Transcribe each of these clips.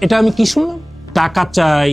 এটা আমি কি শুনলাম? টাকা চাই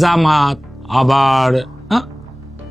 জামাত আবার আহ,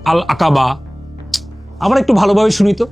আল আকাবা। আবার একটু ভালোভাবে শুনি তো।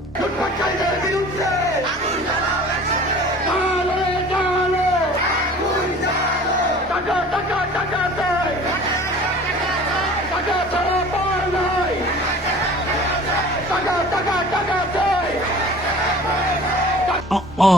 ও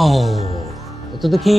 তো দেখি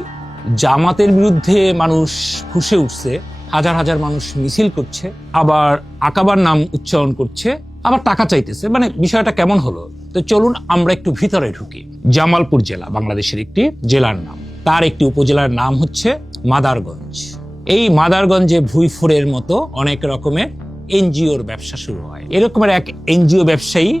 জামাতের বিরুদ্ধে মানুষ ফুসে উঠছে, হাজার হাজার মানুষ মিছিল করছে, আবার আকাবার নাম উচ্চারণ করছে, আবার টাকা চাইতেছে। মানে বিষয়টা কেমন হলো? তো চলুন আমরা একটু ভিতরে ঢুকি। জামালপুর জেলা, বাংলাদেশের একটি জেলার নাম। তার একটি উপজেলার নাম হচ্ছে মাদারগঞ্জ। এই মাদারগঞ্জে ভুইফুরের মতো অনেক রকমের এনজিওর ব্যবসা শুরু হয়। এরকমের এক এনজিও ব্যবসায়ী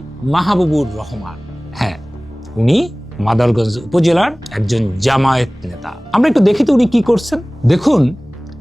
মাহবুবুর রহমান। হ্যাঁ উনি মাদারগঞ্জ উপজেলার একজন জামায়াত নেতা। আমরা একটু দেখি তো উনি কি করছেন। দেখুন,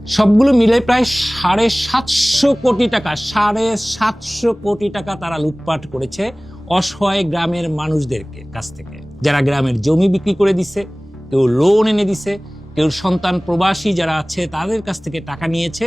সবগুলো মিলে প্রায় সাড়ে সাতশো কোটি টাকা, সাড়ে সাতশো কোটি টাকা তারা লুটপাট করেছে অসহায় গ্রামের মানুষদেরকে কাছ থেকে। যারা গ্রামের জমি বিক্রি করে দিছে, কেউ লোন এনে দিছে, কেউ সন্তান প্রবাসী যারা আছে তাদের কাছ থেকে টাকা নিয়েছে,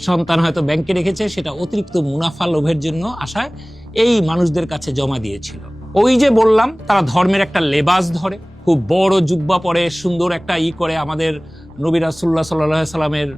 সন্তান হয়তো ব্যাংকে রেখেছে, সেটা অতিরিক্ত মুনাফা লোভের জন্য আশায় এই মানুষদের কাছে জমা দিয়েছিল। ওই যে বললাম, তারা ধর্মের একটা লেবাস ধরে। খুব বড় জুব্বা পরে, সুন্দর একটা ই করে আমাদের নবী রাসুল্লাহ সাল্লাহ সাল্লামের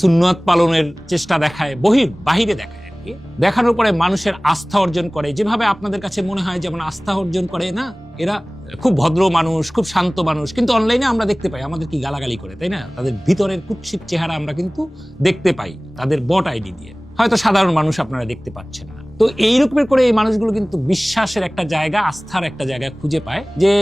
সুন্নত পালনের চেষ্টা দেখায়, বহির, বাহিরে দেখায় আর কি। দেখানোর পরে মানুষের আস্থা অর্জন করে। যেভাবে আপনাদের কাছে মনে হয় যেমন আস্থা অর্জন করে, না? এরা খুব ভদ্র মানুষ, খুব শান্ত মানুষ, কিন্তু অনলাইনে আমরা দেখতে পাই, আমাদের কি গালাগালি করে, তাই না? তাদের ভিতরের কুৎসিত চেহারা আমরা কিন্তু দেখতে পাই, তাদের বট আইডি দিয়ে। হয়তো সাধারণ মানুষ আপনারা দেখতে পাচ্ছেন না। তো এই রকমের করে এই মানুষগুলো কিন্তু বিশ্বাসের একটা জায়গা, আস্থার একটা জায়গা খুঁজে পায় যে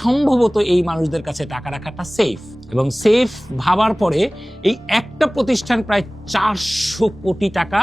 সম্ভবত এই মানুষদের কাছে টাকা রাখাটা সেফ এবং সেফ ভাবার পরে এই একটা প্রতিষ্ঠান প্রায় চারশো কোটি টাকা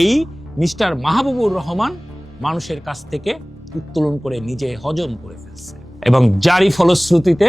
এই মিস্টার মাহবুবুর রহমান মানুষের কাছ থেকে উত্তোলন করে নিজে হজম করে ফেলছে। এবং জারি ফলশ্রুতিতে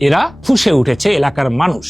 এরা ফুসে উঠেছে এলাকার মানুষ।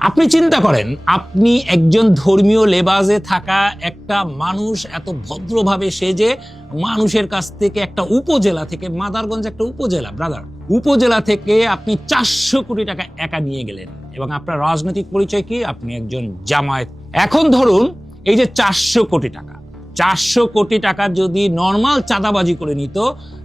আপনি চিন্তা করেন, আপনি একজন ধর্মীয় লেবাজে থাকা একটা মানুষ, এত ভদ্রভাবে সেজে মানুষের কাছ থেকে একটা উপজেলা থেকে, মাদারগঞ্জ একটা উপজেলা ব্রাদার উপজেলা থেকে আপনি চারশো কোটি টাকা একা নিয়ে গেলেন। এবং আপনার রাজনৈতিক পরিচয় কি? আপনি একজন জামায়াত। এখন ধরুন, এই যে চারশো কোটি টাকা, চারশো কোটি টাকা যদি নর্মাল চাঁদাবাজি করে নিত,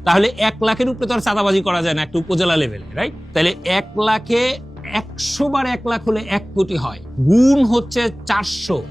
তাহলে এক লাখের উপরে তো আর চাঁদাবাজি করা যায় না একটা উপজেলা লেভেলে রাইট তাহলে এক লাখে একশো বার এক লাখ হলে এক কোটি হয়। গুণ হচ্ছে চারশো।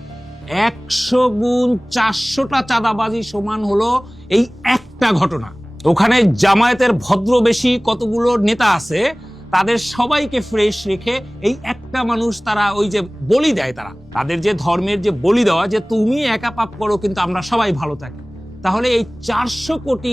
একশো গুণ চারশোটা চাঁদাবাজি সমান হলো এই একটা ঘটনা। ওখানে জামায়াতের ভদ্র বেশি কতগুলো নেতা আছে, তাদের সবাইকে ফ্রেশ রেখে এই একটা মানুষ তারা ওই যে বলি দেয় তারা। তাদের যে ধর্মের যে বলি দেওয়া যে তুমি একা পাপ করো, কিন্তু আমরা সবাই ভালো থাকি। তাহলে এই চারশো কোটি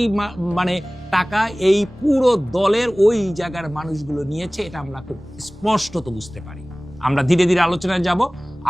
মানে টাকা এই পুরো দলের ওই জায়গার মানুষগুলো নিয়েছে, এটা আমরা খুব স্পষ্টত বুঝতে পারি। আমরা ধীরে ধীরে আলোচনায় যাব,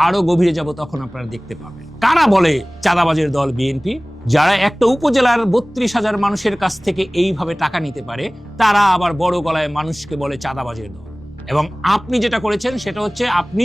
আরও গভীরে যাব, তখন আপনারা দেখতে পাবেন। কারা বলে চাঁদাবাজের দল বিএনপি? যারা একটা উপজেলার বত্রিশ হাজার মানুষের কাছ থেকে এইভাবে টাকা নিতে পারে, তারা আবার বড় গলায় মানুষকে বলে চাঁদাবাজের দল। এবং আপনি যেটা করেছেন, সেটা হচ্ছে আপনি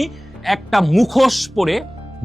একটা মুখোশ পরে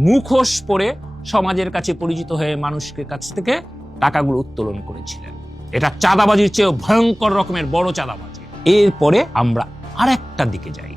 মুখোশ পরে সমাজের কাছে পরিচিত হয়ে মানুষকে কাছ থেকে টাকাগুলো উত্তোলন করেছিলেন। এটা চাঁদাবাজির চেয়েও ভয়ঙ্কর রকমের বড় চাঁদাবাজি। এরপরে আমরা আরেকটা দিকে যাই।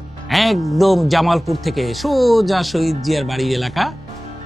একদম জামালপুর থেকে সোজা শহীদ জিয়ার বাড়ির এলাকা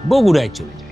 বগুড়ায় চলে যাই।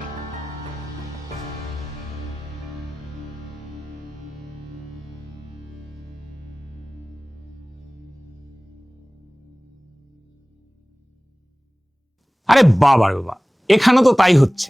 আরে বাবা রে বাবা এখানে তো তাই হচ্ছে।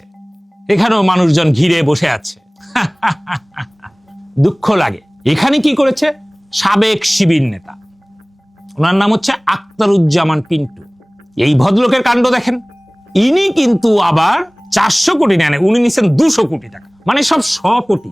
এখানেও মানুষজন ঘিরে বসে আছে। দুঃখ লাগে। এখানে কি করেছে? সাবেক শিবির নেতা। ওনার নাম হচ্ছে আক্তারুজ্জামান পিন্টু। এই ভদ্রলোকের কাণ্ড দেখেন। ইনি কিন্তু আবার চারশো কোটি নেন। উনি নিছেন দুশো কোটি টাকা। মানে সব শ কোটি।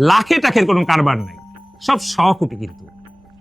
লাখে টাকের কোনো কারবার নাই। সব শ কোটি কিন্তু।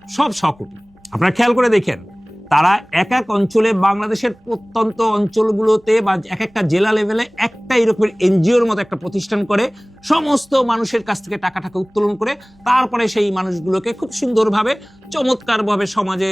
সব শ কোটি। আপনারা খেয়াল করে দেখেন তারা এক এক অঞ্চলে বাংলাদেশের প্রত্যন্ত অঞ্চলগুলোতে বা এক একটা জেলা লেভেলে একটা এরকমের এনজিওর মতো একটা প্রতিষ্ঠান করে, সমস্ত মানুষের কাছ থেকে টাকা টাকা উত্তোলন করে, তারপরে সেই মানুষগুলোকে খুব সুন্দরভাবে, চমৎকারভাবে সমাজে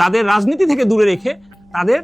তাদের রাজনীতি থেকে দূরে রেখে তাদের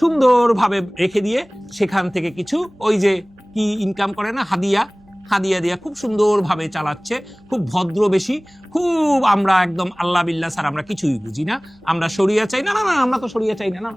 সুন্দরভাবে রেখে দিয়ে সেখান থেকে কিছু ওই যে কি ইনকাম করে না, হাদিয়া হাদিয়া দিয়া খুব সুন্দরভাবে চালাচ্ছে খুব ভদ্র বেশি খুব আমরা একদম আল্লাহ বিল্লাহ স্যার আমরা কিছুই বুঝি না। আমরা সরিয়া চাই না না না আমরা তো সরিয়া চাই না না।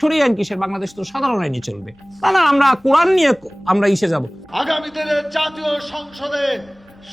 শরিয়া আইন কিসের? বাংলাদেশ তো সাধারণ আইনে চলবে। না না আমরা কোরআন নিয়ে আমরা ইসে যাব। আগামী দিনের জাতীয় সংসদে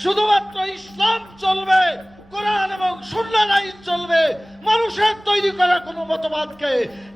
শুধুমাত্র ইসলাম চলবে কোরআন এবং সুন্নাহ আইন চলবে মানুষের তৈরি করা কোনো মতবাদকে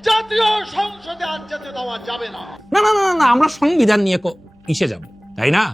জাতীয় সংসদে আজ যেতে দেওয়া যাবে না। না না না আমরা সংবিধান নিয়ে ইসে যাব তাই না?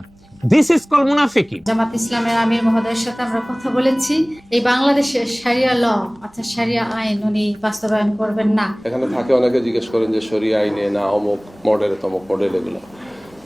দিস ইজ কল মুনাফিকি জামাত ইসলামের আমির মহোদয়ের সাথে আমরা কথা বলেছি। এই বাংলাদেশের সারিয়া ল অর্থাৎ সারিয়া আইন উনি বাস্তবায়ন করবেন না। এখানে থাকে অনেকে জিজ্ঞেস করেন যে শরিয়া আইনে না অমুক মডেল তমুক মডেল এগুলো।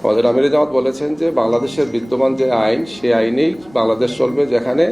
আমাদের আমির জামাত বলেছেন যে বাংলাদেশের বিদ্যমান যে আইন সেই আইনেই বাংলাদেশ চলবে যেখানে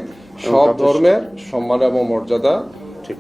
সব ধর্মের সম্মান এবং মর্যাদা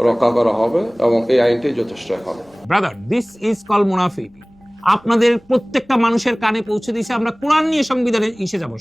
রক্ষা করা হবে এবং এই আইনটাই যথেষ্ট এখন। ব্রাদার দিস ইজ কল মুনাফিকি আপনাদের প্রত্যেকটা মানুষের কানে পৌঁছে দিয়েছে, আমরা কোরআন নিয়ে সংবিধানে ইসে যাব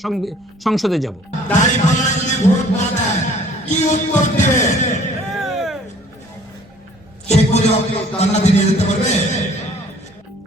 সংসদে যাব।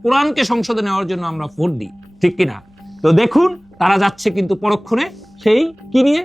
কোরআনকে সংসদে নেওয়ার জন্য আমরা ভোট দিই, ঠিক কিনা? তো দেখুন, তারা যাচ্ছে কিন্তু পরক্ষণে, সেই কি নিয়ে?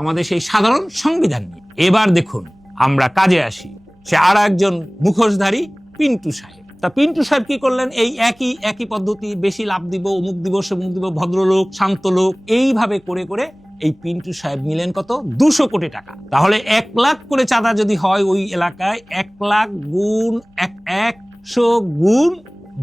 আমাদের সেই সাধারণ সংবিধান নিয়ে। এবার দেখুন, আমরা কাজে আসি। সে আর একজন মুখোশধারী পিন্টু সাহেব। তা পিন্টু সাহেব কি করলেন? এই একই একই পদ্ধতি, বেশি লাভ দিব, অমুক দিব, সমুক দিব, ভদ্রলোক, শান্ত লোক, এইভাবে করে করে এই পিন্টু সাহেব নিলেন কত? দুশো কোটি টাকা। তাহলে এক লাখ করে চাঁদা যদি হয় ওই এলাকায়, এক লাখ গুণ এক, একশো গুণ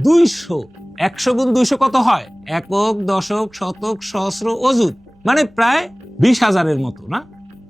দুইশো। একশো গুণ দুইশো কত হয়? একক, দশক, শতক, সহস্র অযুত। মানে প্রায় বিশ হাজারের মতো, না?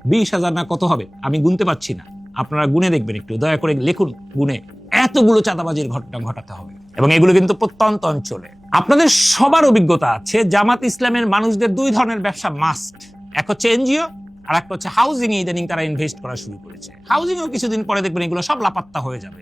বিশ হাজার না কত হবে? আমি গুনতে পারছি না। আপনারা গুনে দেখবেন একটু, দয়া করে লিখুন গুনে। এতগুলো চাঁদাবাজির ঘটনা ঘটাতে হবে। এবং এগুলো কিন্তু প্রত্যন্ত অঞ্চলে। আপনাদের সবার অভিজ্ঞতা আছে, জামাত ইসলামের মানুষদের দুই ধরনের ব্যবসা মাস্ট এক হচ্ছে এনজিও, আর একটা হচ্ছে হাউজিং এ ইদানিং তারা ইনভেস্ট করা শুরু করেছে। হাউজিংও কিছুদিন পরে দেখবেন এগুলো সব লাপাত্তা হয়ে যাবে।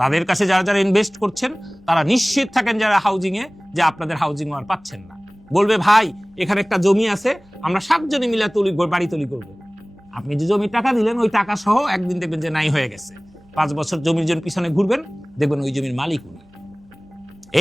তাদের কাছে যারা যারা ইনভেস্ট করছেন, তারা নিশ্চিত থাকেন যারা হাউজিং এ যে আপনাদের হাউজিং আর পাচ্ছেন না। বলবে, ভাই, এখানে একটা জমি আছে, আমরা সাতজনে মিলে তুলি, বাড়ি তৈরি করব। আপনি যে জমির টাকা দিলেন, ওই টাকা সহ একদিন দেখবেন যে নাই হয়ে গেছে। পাঁচ বছর জমির জন্য পিছনে ঘুরবেন, দেখবেন ওই জমির মালিক উনি।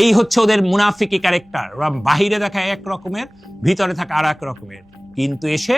এই হচ্ছে ওদের মুনাফিকি ক্যারেক্টার ওরা বাহিরে দেখা এক রকমের, ভিতরে থাকা আর এক রকমের। কিন্তু এসে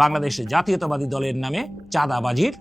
বাংলাদেশের জাতীয়তাবাদী দলের নামে চাঁদাবাজির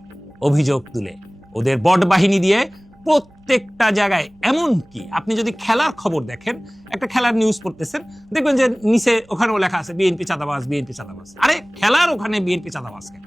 অভিযোগ তুলে। ওদের বট বাহিনী দিয়ে প্রত্যেকটা জায়গায় এমন কি আপনি যদি খেলার খবর দেখেন, একটা খেলার নিউজ পড়তেছেন, দেখবেন যে নিচে ওখানেও লেখা আছে, বিএনপি চাঁদাবাজ বিএনপি চাঁদাবাজ। আরে, খেলার ওখানে বিএনপি চাঁদাবাজ কেন?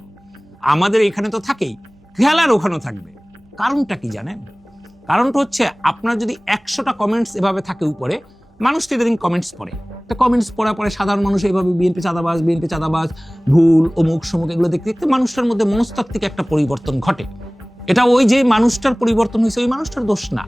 আমাদের এখানে তো থাকেই, খেলার ওখানেও থাকবে। কারণটা কি জানেন? কারণটা হচ্ছে আপনার যদি একশোটা কমেন্টস এভাবে থাকে উপরে, মানুষ তো এদিন কমেন্টস পড়ে। তো কমেন্টস পড়ার পরে সাধারণ মানুষ এইভাবে বিএনপি চাঁদাবাজ বিএনপি চাঁদাবাজ, ভুল, অমুক, সমুক এগুলো দেখতে দেখতে মানুষটার মধ্যে মনস্তাত্ত্বিক একটা পরিবর্তন ঘটে। এটা ওই যে মানুষটার পরিবর্তন হয়েছে, ওই মানুষটার দোষ না।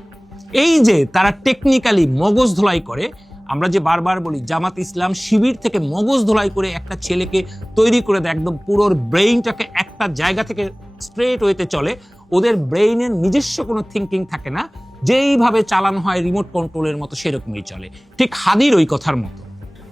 এই যে তারা টেকনিক্যালি মগজ ধোলাই করে, আমরা যে বারবার বলি, জামাত ইসলাম শিবির থেকে মগজ ধোলাই করে একটা ছেলেকে তৈরি করে দেয়, একদম পুরোর ব্রেইনটাকে একটা জায়গা থেকে স্ট্রেট ওয়েতে চলে ওদের ব্রেইনের নিজস্ব কোনো থিঙ্কিং থাকে না। যেইভাবে চালানো হয় রিমোট কন্ট্রোলের মতো সেরকমই চলে। ঠিক হাদির ওই কথার মতো।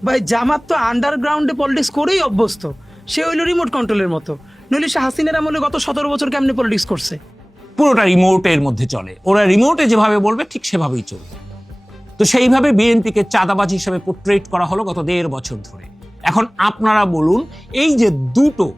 ভাই জামাত তো আন্ডারগ্রাউন্ডে পলিটিক্স করেই অভ্যস্ত। সে হইল রিমোট কন্ট্রোলের মতো। নইলে সে হাসিনের আমলে গত সতেরো বছর কেমনে পলিটিক্স করছে? পুরোটা রিমোটের মধ্যে চলে। ওরা রিমোটে যেভাবে বলবে ঠিক সেভাবেই চলবে। তো সেইভাবে বিএনপিকে চাঁদাবাজ হিসেবে পোর্ট্রেট করা হলো গত দেড় বছর ধরে। এখন আপনারা বলুন এই যে দুটো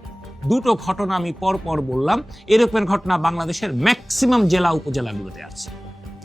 দুটো ঘটনা আমি পরপর পর বললাম। এরকমের ঘটনা বাংলাদেশের ম্যাক্সিমাম জেলা উপজেলাগুলোতে আছে।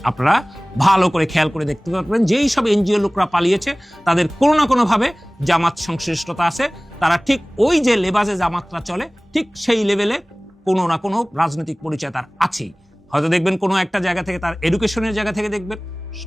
আপনারা ভালো করে খেয়াল করে দেখতে পারবেন, যেই সব এনজিও লোকরা পালিয়েছে, তাদের কোনো না কোনোভাবে জামাত সংশ্লিষ্টতা আছে। তারা ঠিক ওই যে লেবাজে জামাতটা চলে, ঠিক সেই লেভেলে কোনো না কোনো রাজনৈতিক পরিচয় তার আছেই। হয়তো দেখবেন কোনো একটা জায়গা থেকে তার এডুকেশনের জায়গা থেকে দেখবেন,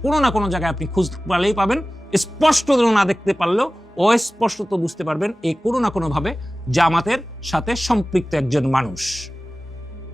কোনো না কোনো জায়গায় আপনি খুঁজ পালেই পাবেন। স্পষ্ট না দেখতে পারলেও অস্পষ্ট তো বুঝতে পারবেন এই কোনো না কোনোভাবে জামাতের সাথে সম্পৃক্ত একজন মানুষ।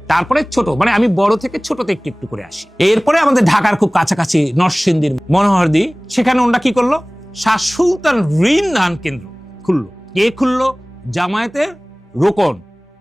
তারপরে ছোট মানে আমি বড় থেকে ছোটতে একটু একটু করে আসি। এরপরে আমাদের ঢাকার খুব কাছাকাছি নরসিংদীর মনোহরদি, সেখানে ওনারা কি করল? শাহ সুলতান ঋণ দান কেন্দ্র খুললো। কে খুললো? জামায়াতের রোকন।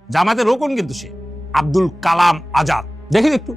জামায়াতের রোকন কিন্তু সে, আব্দুল কালাম আজাদ। দেখেন একটু।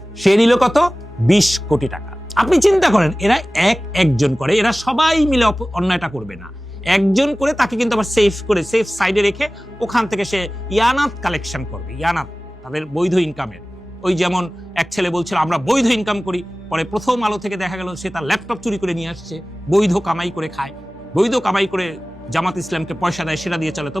সে নিল কত? বিশ কোটি টাকা। আপনি চিন্তা করেন, এরা এক একজন করে, এরা সবাই মিলে অন্যায়টা করবে না। একজন করে তাকে কিন্তু আবার সেফ করে সেফ সাইডে রেখে ওখান থেকে সে ইয়ানাত কালেকশন করবে। ইয়ানাত, তাদের বৈধ ইনকামের ওই যেমন এক ছেলে বলছিল, আমরা বৈধ ইনকাম করি। পরে প্রথম আলো থেকে দেখা গেল, সে তার ল্যাপটপ চুরি করে নিয়ে আসছে। বৈধ কামাই করে খায়। বৈধ কামাই করে জামাত ইসলামকে পয়সা দেয়, সেটা দিয়ে চলে। তো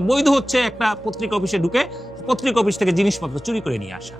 বৈধ হচ্ছে একটা পত্রিকা অফিসে ঢুকে পত্রিকা অফিস থেকে জিনিসপত্র চুরি করে নিয়ে আসা।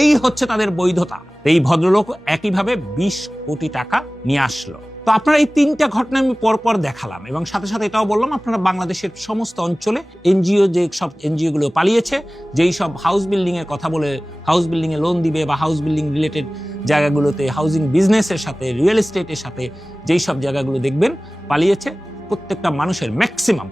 এই হচ্ছে তাদের বৈধতা। এই ভদ্রলোক একইভাবে বিশ কোটি টাকা নিয়ে আসলো। তো আপনারা এই তিনটা ঘটনা আমি পরপর দেখালাম এবং সাথে সাথে এটাও বললাম, আপনারা বাংলাদেশের সমস্ত অঞ্চলে এনজিও যে সব এনজিও গুলো পালিয়েছে, যেই সব হাউস বিল্ডিং এর কথা বলে হাউস বিল্ডিং এ লোন দিবে বা হাউস বিল্ডিং রিলেটেড জায়গাগুলোতে হাউজিং বিজনেসের সাথে রিয়েল এস্টেটের সাথে যেই সব জায়গাগুলো দেখবেন, পালিয়েছে। প্রত্যেকটা মানুষের ম্যাক্সিমাম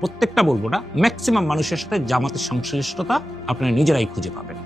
প্রত্যেকটা বলব না ম্যাক্সিমাম মানুষের সাথে জামাতের সংশ্লিষ্টতা আপনারা নিজেরাই খুঁজে পাবেন।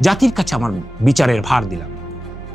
জাতির কাছে আমার বিচারের ভার দিলাম।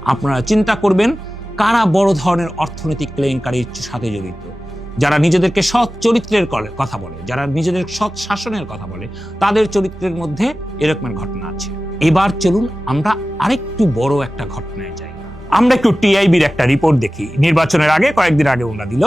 আপনারা চিন্তা করবেন কারা বড় ধরনের অর্থনৈতিক কেলেঙ্কারির সাথে জড়িত। যারা নিজেদেরকে সৎ চরিত্রের কথা বলে, যারা নিজেদের সৎ শাসনের কথা বলে, তাদের চরিত্রের মধ্যে এরকমের ঘটনা আছে। এবার চলুন আমরা আরেকটু বড় একটা ঘটনায় যাই। আমরা একটু টিআইবির একটা রিপোর্ট দেখি। নির্বাচনের আগে কয়েকদিন আগে ওনারা দিল।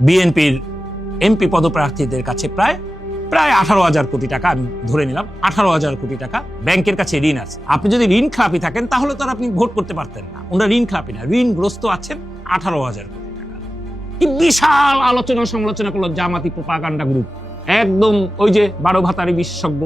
বিএনপির এমপি পদপ্রার্থীদের কাছে প্রায় প্রায় আঠারো হাজার কোটি টাকা আমি ধরে নিলাম, আঠারো হাজার কোটি টাকা ব্যাংকের কাছে ঋণ আছে। আপনি যদি ঋণ খেলাপি থাকেন, তাহলে তো আর আপনি ভোট করতে পারতেন না। ওনারা ঋণ খেলাপি না, ঋণগ্রস্ত আছেন আঠারো হাজার কোটি টাকা। কি বিশাল আলোচনা সমালোচনা করল জামাতি প্রোপাগান্ডা গ্রুপ। একদম ওই যে বারো ভাতারি বিশেষজ্ঞ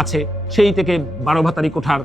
আছে, সেই থেকে বারো ভাতারি কোঠার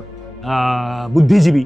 বুদ্ধিজীবী।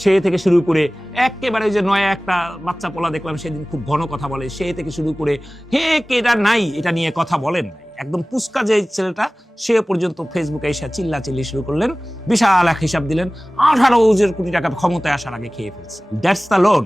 সে থেকে শুরু করে একেবারে যে নয়া একটা বাচ্চা পোলা দেখলাম, সেদিন খুব ঘন কথা বলে। সে থেকে শুরু করে হে কেটা নাই, এটা নিয়ে কথা বলেন একদম পুস্কা যে ছেলেটা, সে পর্যন্ত ফেসবুকে এসে চিল্লা চিল্লি শুরু করলেন। বিশাল এক হিসাব দিলেন, আঠারো হাজার কোটি টাকা ক্ষমতায় আসার আগে খেয়ে ফেলছে। দ্যাটস দ্য লোন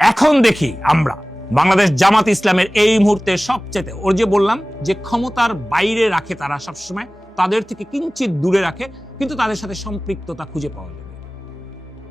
এখন দেখি আমরা, বাংলাদেশ জামাত ইসলামের এই মুহূর্তে সবচেয়ে, ওর যে বললাম যে ক্ষমতার বাইরে রাখে তারা সবসময়, তাদের থেকে কিঞ্চিত দূরে রাখে, কিন্তু তাদের সাথে সম্পৃক্ততা খুঁজে পাওয়া যাবে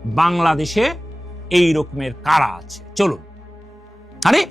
বাংলাদেশে এই রকমের কারা আছে? চলুন। আরে,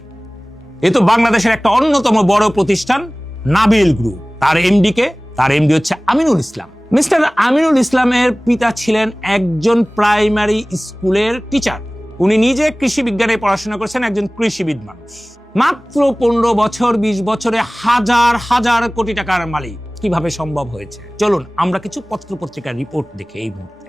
এ তো বাংলাদেশের একটা অন্যতম বড় প্রতিষ্ঠান, নাবিল গ্রুপ। তার এমডি কে? তার এমডি হচ্ছে আমিনুল ইসলাম। মিস্টার আমিনুল ইসলামের পিতা ছিলেন একজন প্রাইমারি স্কুলের টিচার। উনি নিজে কৃষি বিজ্ঞানে পড়াশোনা করেছেন, একজন কৃষিবিদ মানুষ। মাত্র পনেরো বছর, বিশ বছরে হাজার হাজার কোটি টাকার মালিক। কীভাবে সম্ভব হয়েছে? চলুন, আমরা কিছু পত্র পত্রিকার রিপোর্ট দেখে এই মুহূর্তে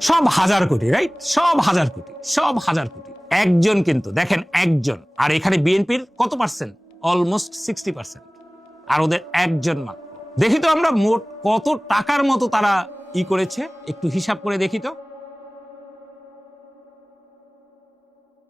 সব হাজার কোটি রাইট সব হাজার কোটি, সব হাজার কোটি। একজন কিন্তু, দেখেন, একজন। আর এখানে বিএনপির কত পার্সেন্ট অলমোস্ট সিক্সটি পার্সেন্ট আর ওদের একজন মাত্র। দেখি তো আমরা মোট কত টাকার মতো তারা ই করেছে। একটু হিসাব করে দেখি তো।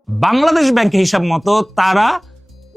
বাংলাদেশ ব্যাংকের হিসাব মতো তারা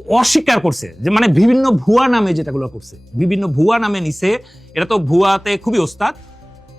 অস্বীকার করছে। যে মানে বিভিন্ন ভুয়া নামে যেটাগুলো করছে। বিভিন্ন ভুয়া নামে নিছে। এটা তো ভুয়াতে খুবই ওস্তাদ।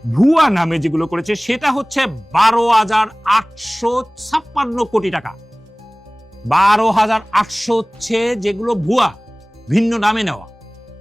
ভুয়া নামে যেগুলো করেছে, সেটা হচ্ছে বারো হাজার আটশো ছাপ্পান্ন কোটি টাকা। বারো হাজার আটশো হচ্ছে যেগুলো ভুয়া, ভিন্ন নামে নেওয়া।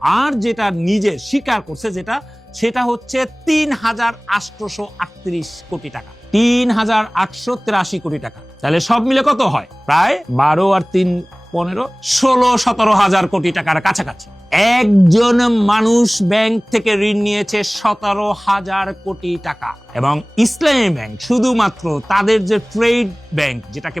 আর যেটা নিজে স্বীকার করছে যেটা, সেটা হচ্ছে তিন হাজার আটশোশো আটত্রিশ কোটি টাকা। তিন হাজার আটশো তিরাশি কোটি টাকা। তাহলে সব মিলে কত হয়? প্রায় বারো আর তিন পনেরো, ষোলো সতেরো হাজার কোটি টাকার কাছাকাছি। একজন মানুষ ব্যাংক থেকে ঋণ নিয়েছে সতেরো হাজার কোটি টাকা এবং ইসলামী ব্যাংক শুধুমাত্র তাদের যে ট্রেড ব্যাংক যেটাকে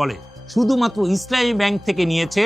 বলে, শুধুমাত্র ইসলামী ব্যাংক থেকে নিয়েছে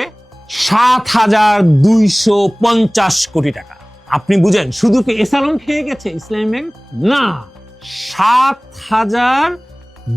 সাত হাজার দুইশো পঞ্চাশ কোটি টাকা। আপনি বুঝেন, শুধু কি এসালন খেয়ে গেছে ইসলামী ব্যাংক? না, সাত হাজার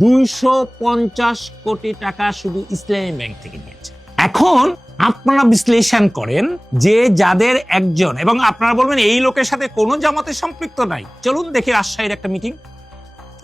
দুইশো পঞ্চাশ কোটি টাকা শুধু ইসলামী ব্যাংক থেকে নিয়েছে। এখন আপনারা বিশ্লেষণ করেন যে যাদের একজন, এবং আপনারা বলবেন এই লোকের সাথে কোনো জামাতে সম্পৃক্ত নাই। চলুন দেখি রাজশাহীর একটা মিটিং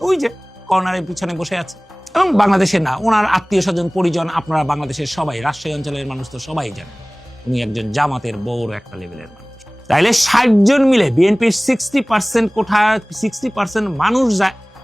ওই যে কর্নারের পিছনে বসে আছে। এবং বাংলাদেশে না, ওনার আত্মীয় স্বজন, পরিজন আপনারা বাংলাদেশের সবাই, রাজশাহী অঞ্চলের মানুষ তো সবাই জানেন। উনি একজন জামাতের বড় একটা লেভেলের মানুষ। তাইলে ষাট জন মিলে বিএনপির সিক্সটি পার্সেন্ট কোঠা সিক্সটি পার্সেন্ট মানুষ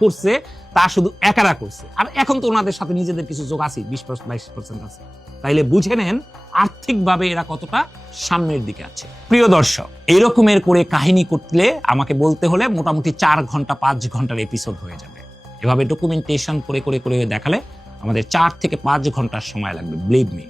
করছে তা শুধু একারা করছে। আর এখন তো ওনাদের সাথে নিজেদের কিছু যোগ আছে বিশ বাইশ পার্সেন্ট আছে। তাইলে বুঝে নেন আর্থিকভাবে এরা কতটা সামনের দিকে আছে। প্রিয় দর্শক, এরকমের করে কাহিনী করলে আমাকে বলতে হলে মোটামুটি চার ঘণ্টা, পাঁচ ঘণ্টার এপিসোড হয়ে যাবে। এভাবে ডকুমেন্টেশন করে করে করে দেখালে আমাদের চার থেকে পাঁচ ঘণ্টার সময় লাগবে বিলিভ মি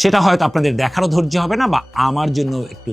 সেটা হয়তো আপনাদের দেখারও ধৈর্য হবে না বা আমার জন্য একটু।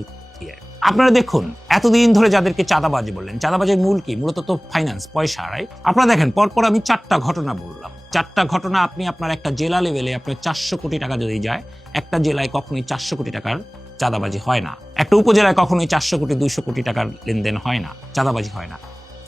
আপনারা দেখুন, এতদিন ধরে যাদেরকে চাঁদাবাজি বললেন, চাঁদাবাজির মূল কি? মূলত তো ফাইন্যান্স পয়সা রাইট আপনারা দেখেন, পরপর আমি চারটা ঘটনা বললাম। চারটা ঘটনা আপনি আপনার একটা জেলা লেভেলে আপনার চারশো কোটি টাকা যদি যায়, একটা জেলায় কখনোই চারশো কোটি টাকার চাঁদাবাজি হয় না। একটা উপজেলায় কখনোই চারশো কোটি, দুইশো কোটি টাকার লেনদেন হয় না, চাঁদাবাজি হয় না।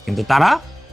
কিন্তু তারা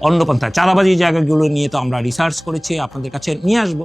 অন্য পন্থা চাঁদাবাজি জায়গাগুলো নিয়ে তো আমরা রিসার্চ করেছি, আপনাদের কাছে নিয়ে আসব।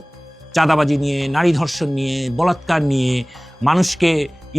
চাঁদাবাজি নিয়ে, নারী ধর্ষণ নিয়ে, বলাৎকার নিয়ে, মানুষকে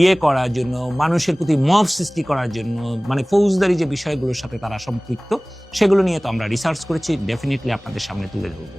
ইয়ে করার জন্য, মানুষের প্রতি মব সৃষ্টি করার জন্য মানে ফৌজদারি যে বিষয়গুলোর সাথে তারা সম্পৃক্ত, সেগুলো নিয়ে তো আমরা রিসার্চ করেছি ডেফিনেটলি আপনাদের সামনে তুলে ধরবো।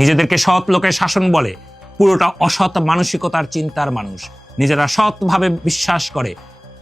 নিজেদেরকে সৎ লোকের শাসন বলে, পুরোটা অসৎ মানসিকতার চিন্তার মানুষ। নিজেরা সৎভাবে বিশ্বাস করে,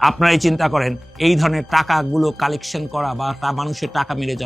আপনারাই চিন্তা করেন, এই ধরনের টাকাগুলো কালেকশন করা বা তা মানুষের টাকা মেরে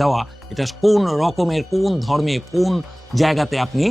দেওয়া, এটা কোন রকমের, কোন ধর্মে, কোন জায়গাতে আপনি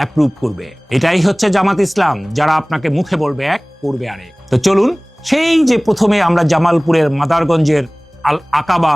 অ্যাপ্রুভ করবে। এটাই হচ্ছে জামাত ইসলাম, যারা আপনাকে মুখে বলবে এক করবে আরেক। তো চলুন, সেই যে প্রথমে আমরা জামালপুরের মাদারগঞ্জের আল আকাবা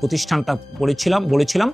প্রতিষ্ঠানটা বলেছিলাম বলেছিলাম,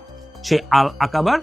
সেই আল আকাবার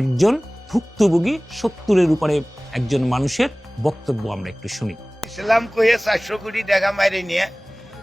একজন ভুক্তভোগী সত্তরের উপরে একজন মানুষের বক্তব্য আমরা একটু শুনি। ইসলাম কয়ে চারশো কোটি টাকা মারি নিয়ে,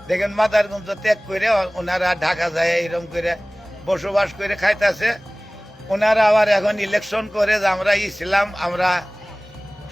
দেখেন মাদারগঞ্জ ত্যাগ করে ওনারা ঢাকা যায় এরকম করে বসবাস করে খাইতেছে। ওনারা আবার এখন ইলেকশন করে যে আমরা ইসলাম, আমরা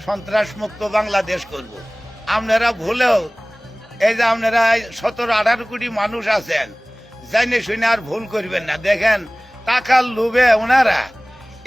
সন্ত্রাস মুক্ত বাংলাদেশ করব। আপনারা ভুলেও, এই যে আপনারা সতেরো, আঠারো কোটি মানুষ আছেন, জানে শুনে আর ভুল করবেন না। দেখেন, টাকার লোভে ওনারা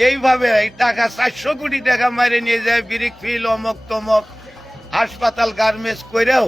এইভাবে এই টাকা চারশো কোটি টাকা মারে নিয়ে যায়, বিরিক ফিল, অমক তমক, হাসপাতাল, গার্মেন্টস করেও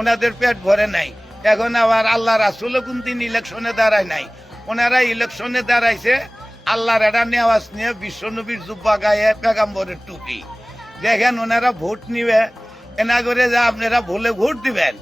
ওনাদের পেট ভরে নাই। এখন আবার আল্লাহ রাসুলও কোনদিন ইলেকশনে দাঁড়ায় নাই। ওনারা ইলেকশনে দাঁড়াইছে আল্লাহর এটা নেওয়াজ নিয়ে বিশ্বনবীর জুব্বা গায়ে পেগাম্বরের টুপি। দেখেন ওনারা ভোট নিবে, এনা করে যে আপনারা ভুলে ভোট দিবেন।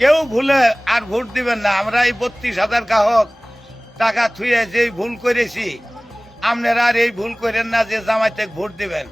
কেউ ভুলে আর ভোট দিবেন না। আমরা এই বত্রিশ হাজার গ্রাহক, টাকা থুয়ে যেই ভুল করেছি, আপনারা আর এই ভুল করেন না যে জামাইতে ভোট দিবেন।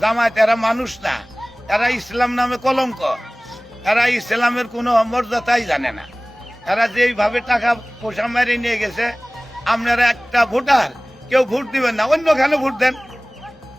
জামায়াত এরা মানুষ না, এরা ইসলাম নামে কলঙ্ক। এরা ইসলামের কোনো মর্যাদাই জানে না। এরা যেইভাবে টাকা পয়সা মেরে নিয়ে গেছে, আপনারা একটা ভোটার কেউ ভোট দিবেন না, অন্য অন্যখানে ভোট দেন?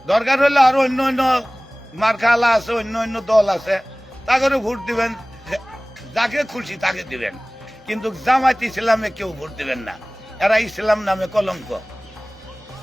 দরকার হলে আরও অন্য অন্য মার্কালা আছে, অন্য অন্য দল আছে তাকে ভোট দিবেন। যাকে খুশি তাকে দিবেন। কিন্তু জামায়াত ইসলামে কেউ ভোট দিবেন না। এরা ইসলাম নামে কলঙ্ক।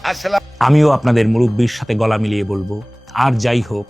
আসসালাম। আমিও আপনাদের মুরব্বীর সাথে গলা মিলিয়ে বলব, আর যাই হোক,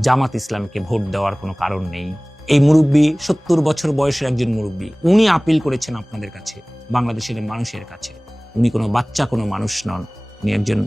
জামাত ইসলামকে ভোট দেওয়ার কোনো কারণ নেই। এই মুরব্বী সত্তর বছর বয়সের একজন মুরব্বী, উনি আপিল করেছেন আপনাদের কাছে, বাংলাদেশের মানুষের কাছে। উনি কোনো বাচ্চা, কোনো মানুষ নন। উনি একজন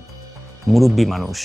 মুরব্বী মানুষ।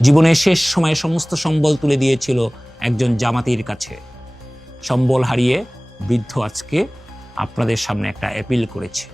জীবনের শেষ সময়ে সমস্ত সম্বল তুলে দিয়েছিল একজন জামাতির কাছে। সম্বল হারিয়ে বৃদ্ধ আজকে আপনাদের সামনে একটা অ্যাপিল করেছে।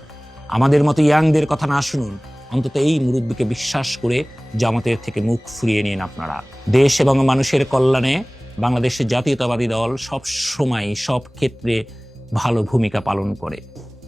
আমাদের মতো ইয়াংদের কথা না শুনুন, অন্তত এই মুরব্বীকে বিশ্বাস করে জামাতের থেকে মুখ ফুরিয়ে নিন আপনারা। দেশ এবং মানুষের কল্যাণে বাংলাদেশের জাতীয়তাবাদী দল সব সময় সব ক্ষেত্রে ভালো ভূমিকা পালন করে।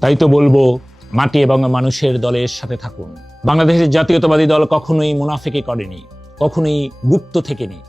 তাই তো বলব মাটি এবং মানুষের দলের সাথে থাকুন। বাংলাদেশের জাতীয়তাবাদী দল কখনোই মুনাফেকে করেনি, কখনোই গুপ্ত থেকেনি,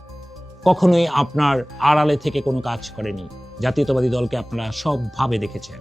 কখনোই আপনার আড়ালে থেকে কোনো কাজ করেনি। জাতীয়তাবাদী দলকে আপনারা সবভাবে দেখেছেন।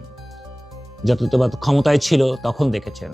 জাতীয়তাবাদ ক্ষমতায় ছিল, তখন দেখেছেন।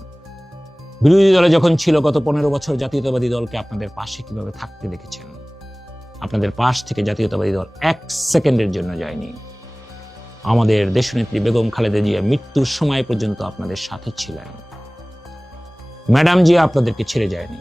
বিরোধী দলে যখন ছিল, গত পনেরো বছর জাতীয়তাবাদী দলকে আপনাদের পাশে কীভাবে থাকতে দেখেছেন? আপনাদের পাশ থেকে জাতীয়তাবাদী দল এক সেকেন্ডের জন্য যায়নি। আমাদের দেশনেত্রী বেগম খালেদা জিয়া মৃত্যুর সময় পর্যন্ত আপনাদের সাথে ছিলেন। ম্যাডাম জিয়া আপনাদেরকে ছেড়ে যায়নি।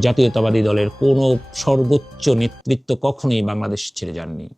জাতীয়তাবাদী দলের কোনো সর্বোচ্চ নেতৃত্ব কখনোই বাংলাদেশ ছেড়ে যাননি।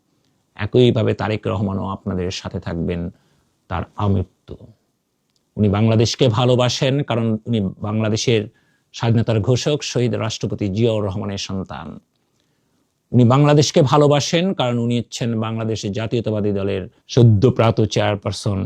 একইভাবে তারেক রহমানও আপনাদের সাথে থাকবেন, তার আমৃত্যু। উনি বাংলাদেশকে ভালোবাসেন, কারণ উনি বাংলাদেশের স্বাধীনতার ঘোষক, শহীদ রাষ্ট্রপতি জিয়াউর রহমানের সন্তান। উনি বাংলাদেশকে ভালোবাসেন, কারণ উনি হচ্ছেন বাংলাদেশের জাতীয়তাবাদী দলের সদ্যপ্রাত চেয়ারপারসন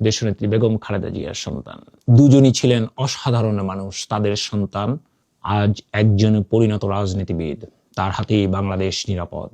দেশনেত্রী বেগম খালেদা জিয়ার সন্তান। দুজনই ছিলেন অসাধারণ মানুষ, তাদের সন্তান আজ একজন পরিণত রাজনীতিবিদ, তার হাতেই বাংলাদেশ নিরাপদ।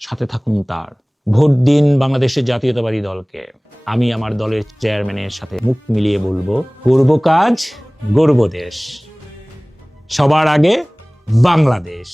সাথে থাকুন তার। ভোট দিন বাংলাদেশের জাতীয়তাবাদী দলকে। আমি আমার দলের চেয়ারম্যানের সাথে মুখ মিলিয়ে বলব, করব কাজ গর্ব দেশ। সবার আগে বাংলাদেশ।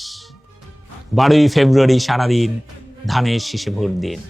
বারোই ফেব্রুয়ারি সারাদিন ধানের শীষে ভোট দিন।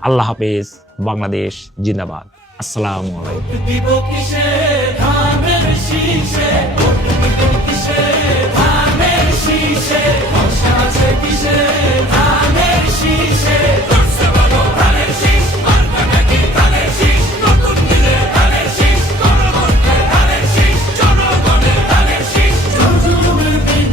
আল্লাহ হাফেজ বাংলাদেশ জিন্দাবাদ। আসসালামু আলাইকুম।